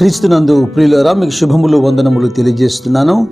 క్రీస్తునందు ప్రియులరా మీకు శుభములు వందనములు తెలియజేస్తున్నాను.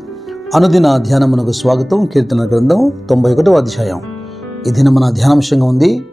అనుదిన ధ్యానమునకు స్వాగతం. కీర్తన గ్రంథం తొంభై ఒకటో అధ్యాయం. ఇది మన ధ్యానాంశంగా ఉంది.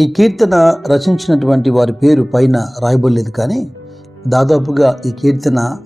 ఈ కీర్తన రచించినటువంటి వారి పేరు పైన రాయబడలేదు కానీ దాదాపుగా ఈ కీర్తన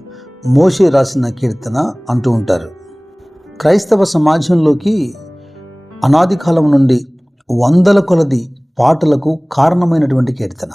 మోషే రాసిన కీర్తన అంటూ ఉంటారు. క్రైస్తవ సమాజంలోకి అనాది కాలం నుండి వందల కొలది పాటలకు కారణమైనటువంటి కీర్తన.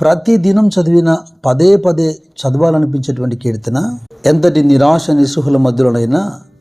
ప్రతి దినం చదివిన పదే పదే చదవాలనిపించేటువంటి కీర్తన ఎంతటి నిరాశ నిస్సుహుల మధ్యలోనైనా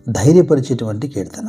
ధైర్యపరిచేటువంటి కీర్తన.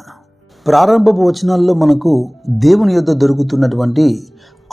ప్రారంభపు వచనాల్లో మనకు దేవుని యొద్ద దొరుకుతున్నటువంటి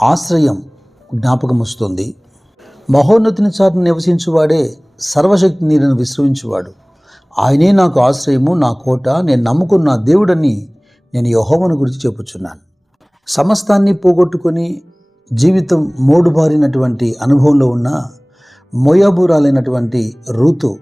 ఆశ్రయం జ్ఞాపకం వస్తుంది. మహోన్నతిని చాటును నివసించువాడే సర్వశక్తి నీరును విశ్రమించువాడు ఆయనే నాకు ఆశ్రయము నా కోట నేను నమ్ముకున్న దేవుడని నేను యహోవను గురించి చెప్పుచున్నాను. సమస్తాన్ని పోగొట్టుకొని జీవితం మోడుబారినటువంటి అనుభవంలో ఉన్న మోయాబూరాలైనటువంటి రూతు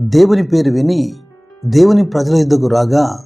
దేవుని పేరు విని దేవుని ప్రజల యుద్ధకు రాగా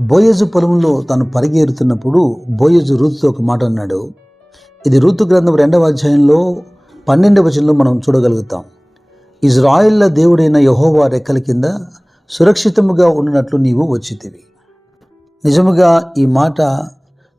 బోయజు పొలంలో తాను పరిగెరుతున్నప్పుడు బోయజు రూతుతో ఒక మాట అన్నాడు. ఇది రూతు గ్రంథం రెండవ అధ్యాయంలో పన్నెండవ వచనంలో మనం చూడగలుగుతాం. ఇజ్రాయిల్ల దేవుడైన యహోవా రెక్కల కింద సురక్షితముగా ఉన్నట్లు నీవు వచ్చితివి. నిజముగా ఈ మాట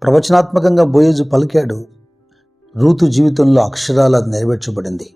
ప్రవచనాత్మకంగా బోయేజు పలికాడు. రూతు జీవితంలో అక్షరాల నెరవేర్చబడింది.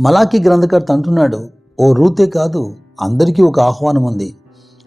మలాకి గ్రంథకర్త అంటున్నాడు ఓ రూతే కాదు అందరికీ ఒక ఆహ్వానం ఉంది.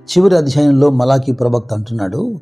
చివరి అధ్యాయంలో మలాకి ప్రభక్త అంటున్నాడు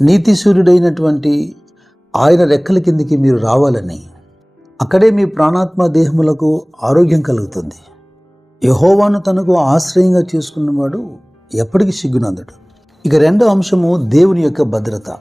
నీతి సూర్యుడైనటువంటి ఆయన రెక్కల కిందికి మీరు రావాలని అక్కడే మీ ప్రాణాత్మ దేహములకు ఆరోగ్యం కలుగుతుంది. యహోవాను తనకు ఆశ్రయంగా చేసుకున్నవాడు ఎప్పటికీ సిగ్గునందడు. ఇక రెండో అంశము దేవుని యొక్క భద్రత.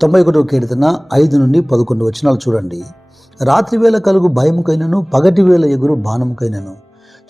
తొంభై ఒకటో కీర్తన ఐదు నుండి పదకొండు వచనాలు చూడండి. రాత్రి వేళ కలుగు భయముకైనను పగటి వేళ ఎగురు బాణముకైనను.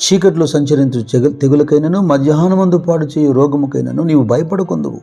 చీకట్లో సంచరించు చెగ తెగులకైనను మధ్యాహ్నమందు పాడు చేయు రోగముకైనను నీవు భయపడకొందువు.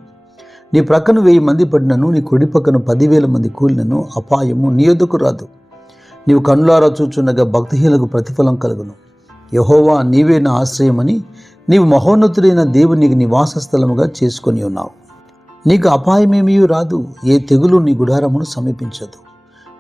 నీ ప్రక్కన వెయ్యి మంది పడినను నీ కుడి పక్కన పదివేల మంది కూలినను అపాయము నీ యొద్దకు రాదు. నీవు కన్నులారా చూచుండగా భక్తిహీనకు ప్రతిఫలం కలుగును. యహోవా నీవే నా ఆశ్రయమని నీవు మహోన్నతుడైన దేవునికి నివాస స్థలముగా చేసుకొని ఉన్నావు. నీకు అపాయమేమీ రాదు ఏ తెగులు నీ గుడారమును సమీపించదు.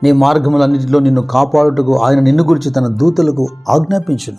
నీ మార్గములన్నిటిలో నిన్ను కాపాడుటకు ఆయన నిన్ను గురించి తన దూతలకు ఆజ్ఞాపించును.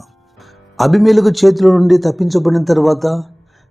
అభిమేలకు చేతిలో నుండి తప్పించబడిన తర్వాత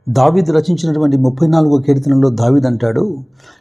దావీదు రచించినటువంటి ముప్పై నాలుగో కీర్తనలో దావీద్ అంటాడు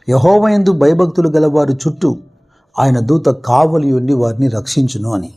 యహోవయందు భయభక్తులు గలవారి చుట్టూ ఆయన దూత కావలి ఉండి వారిని రక్షించును అని.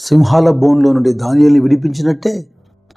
సింహాల బోన్లో నుండి ధాన్యాల్ని విడిపించినట్టే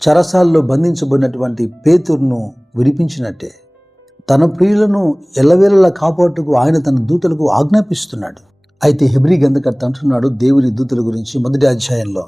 చరసాల్లో బంధించబడినటువంటి పేతురును విడిపించినట్టే. తన ప్రియులను ఎల్లవేళలా కాపాడుటకు ఆయన తన దూతలకు ఆజ్ఞాపిస్తున్నాడు. అయితే హెబ్రీ గంధకర్త అంటున్నాడు దేవుని దూతల గురించి మొదటి అధ్యాయంలో.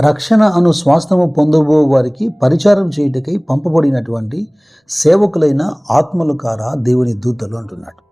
రక్షణ అను స్వాస్థము పొందబో వారికి పరిచారం చేయుటకై పంపబడినటువంటి సేవకులైన ఆత్మలు కారా దేవుని దూతలు అంటున్నాడు.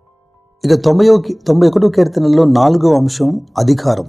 ఇక తొంభై తొంభై ఒకటో కీర్తనలో నాలుగో అంశం అధికారం.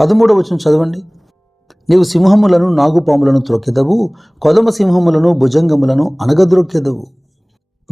పదమూడవ వచనం చదవండి. నీవు సింహములను నాగుపాములను త్రొక్కెదవు కొదమ సింహములను భుజంగములను అనగద్రొక్కెదవు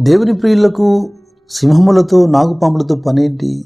దేవుని ప్రియులకు సింహములతో నాగుపాములతో పనేంటి?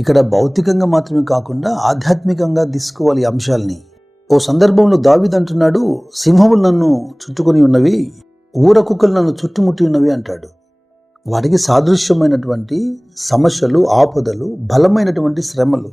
ఇక్కడ భౌతికంగా మాత్రమే కాకుండా ఆధ్యాత్మికంగా తీసుకోవాలి అంశాలని. ఓ సందర్భంలో దావిద్ అంటున్నాడు సింహములు నన్ను చుట్టుకొని ఉన్నవి ఊర కుక్కలు నన్ను చుట్టుముట్టి ఉన్నవి అంటాడు. వాటికి సాదృశ్యమైనటువంటి సమస్యలు ఆపదలు బలమైనటువంటి శ్రమలు.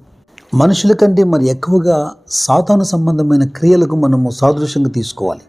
మనుషుల కంటే మరి ఎక్కువగా సాతాను సంబంధమైన క్రియలకు మనము సాదృశ్యంగా తీసుకోవాలి.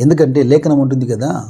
ఎందుకంటే లేఖనం ఉంటుంది కదా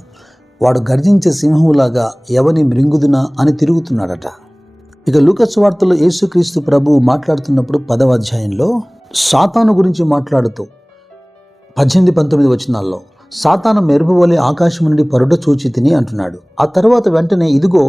వాడు గర్జించే సింహములాగా ఎవని మృంగుదునా అని తిరుగుతున్నాడట. ఇక లూకస్ వార్తలో యేసుక్రీస్తు ప్రభు మాట్లాడుతున్నప్పుడు పదవ అధ్యాయంలో సాతాను గురించి మాట్లాడుతూ పద్దెనిమిది పంతొమ్మిది వచనాల్లో సాతాను మెరుపువలి ఆకాశం నుండి పరుట చూచి తిని అంటున్నాడు. ఆ తర్వాత వెంటనే ఇదిగో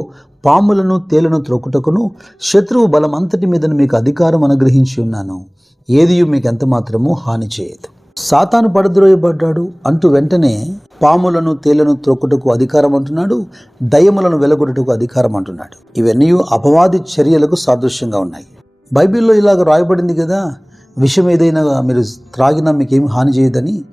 పాములను తేలను త్రొక్కుటకును శత్రువు బలం అంతటి మీదను మీకు అధికారం అనుగ్రహించి ఉన్నాను. ఏదియు మీకు ఎంత మాత్రము హాని చేయదు. సాతాను పడద్రోయబడ్డాడు అంటూ వెంటనే పాములను తేలను త్రొక్కుటకు అధికారం అంటున్నాడు దయములను వెలగొట్టుటకు అధికారం అంటున్నాడు. ఇవన్నీ అపవాది చర్యలకు సాదృశ్యంగా ఉన్నాయి. బైబిల్లో ఇలాగ రాయబడింది కదా విషం ఏదైనా మీరు త్రాగినా మీకేం హాని చేయదని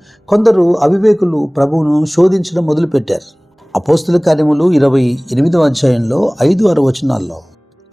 కొందరు అవివేకులు ప్రభువును శోధించడం మొదలుపెట్టారు. అపోస్తుల కార్యములు ఇరవై ఎనిమిదవ అధ్యాయంలో ఐదు ఆరు వచనాల్లో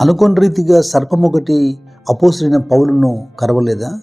అనుకోని రీతిగా సర్పం ఒకటి అపోసులైన పౌలును కరవలేదా?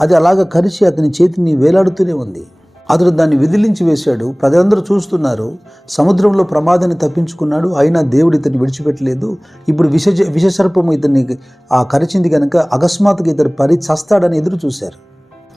అది అలాగ కరిచి అతని చేతిని వేలాడుతూనే ఉంది. అతడు దాన్ని విదిలించి వేశాడు. ప్రజలందరూ చూస్తున్నారు. సముద్రంలో ప్రమాదాన్ని తప్పించుకున్నాడు. అయినా దేవుడు ఇతన్ని విడిచిపెట్టలేదు. ఇప్పుడు విష విషసర్పము ఇతన్ని ఆ కరిచింది కనుక అకస్మాత్తుగా ఇతడు పరి చస్తాడని ఎదురు చూశారు.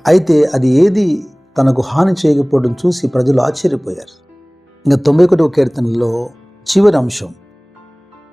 అయితే అది ఏది తనకు హాని చేయకపోవడం చూసి ప్రజలు ఆశ్చర్యపోయారు. ఇంకా తొంభై ఒకటవ కీర్తనలో చివరి అంశం.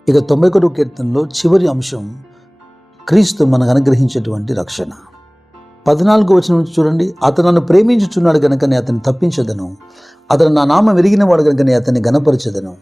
ఇక తొంభై ఒకటవ కీర్తనలో చివరి అంశం క్రీస్తు మనకు అనుగ్రహించేటువంటి రక్షణ. పద్నాలుగు వచ్చిన నుంచి చూడండి. అతను నన్ను ప్రేమించుచున్నాడు కనుక నేను అతన్ని తప్పించదను. అతను నా నామం ఎరిగిన వాడు కనుక నేను అతన్ని గనపరచదను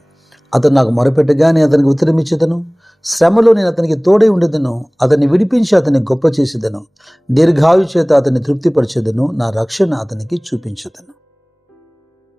అతను నాకు మొరపెట్టగా నేను అతనికి ఉత్తరమిచ్చేదను. శ్రమలో నేను అతనికి తోడే ఉండేదను. అతన్ని విడిపించి అతన్ని గొప్ప చేసేదను దీర్ఘాయు చేత అతన్ని తృప్తిపరిచేదను. నా రక్షణ అతనికి చూపించదను.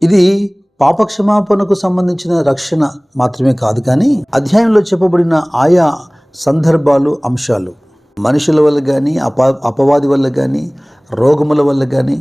ఇది పాపక్షమాపణకు సంబంధించిన రక్షణ మాత్రమే కాదు కానీ అధ్యాయంలో చెప్పబడిన ఆయా సందర్భాలు అంశాలు. మనుషుల వల్ల కానీ అప అపవాది వల్ల కానీ రోగముల వల్ల కానీ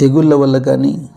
తెగుళ్ళ వల్ల కానీ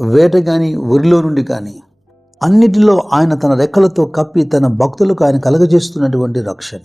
వేట కానీ ఒరిలో నుండి కానీ అన్నిటిలో ఆయన తన రెక్కలతో కప్పి తన భక్తులకు ఆయన కలగజేస్తున్నటువంటి రక్షణ.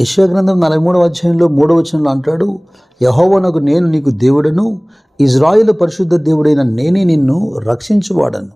యశ్వగ్రంథం నలభై మూడవ అధ్యాయంలో మూడవ వచనంలో అంటాడు యహోవనకు నేను నీకు దేవుడను ఇజ్రాయిల్ పరిశుద్ధ దేవుడైన నేనే నిన్ను రక్షించువాడను.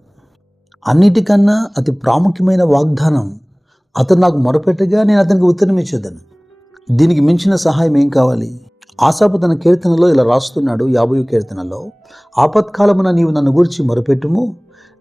అన్నిటికన్నా అతి ప్రాముఖ్యమైన వాగ్దానం అతను నాకు మొరపెట్టగా నేను అతనికి ఉత్తరం ఇచ్చేదాను దీనికి మించిన సహాయం ఏం కావాలి? ఆశాపు తన కీర్తనలో ఇలా రాస్తున్నాడు యాభై కీర్తనలో ఆపత్కాలమున నీవు నన్ను గురించి మొరపెట్టుము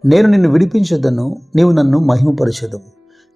నేను నిన్ను విడిపించదను నీవు నన్ను మహిమపరచదు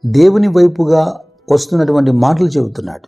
దేవుని వైపుగా వస్తున్నటువంటి మాటలు చెబుతున్నాడు.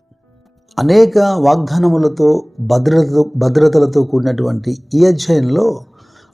అనేక వాగ్దానములతో భద్రత భద్రతలతో కూడినటువంటి ఈ అధ్యాయంలో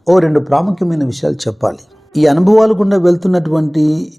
ఓ రెండు ప్రాముఖ్యమైన విషయాలు చెప్పాలి. ఈ అనుభవాలు గుండా వెళ్తున్నటువంటి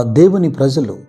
దేవుని ప్రజలు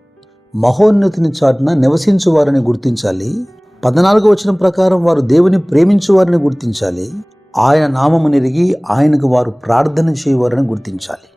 మహోన్నతిని చాటున నివసించువారని గుర్తించాలి. పద్నాలుగో వచనం ప్రకారం వారు దేవుని ప్రేమించువారని గుర్తించాలి. ఆయన నామము నెరిగి ఆయనకు వారు ప్రార్థన చేయవారని గుర్తించాలి.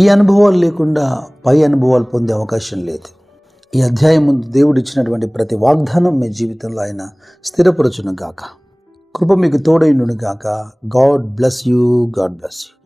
ఈ అనుభవాలు లేకుండా పై అనుభవాలు పొందే అవకాశం లేదు. ఈ అధ్యాయం ముందు దేవుడు ఇచ్చినటువంటి ప్రతి వాగ్దానం మీ జీవితంలో ఆయన స్థిరపరచును గాక. కృప మీకు తోడైండును గాక. God bless you. God bless you.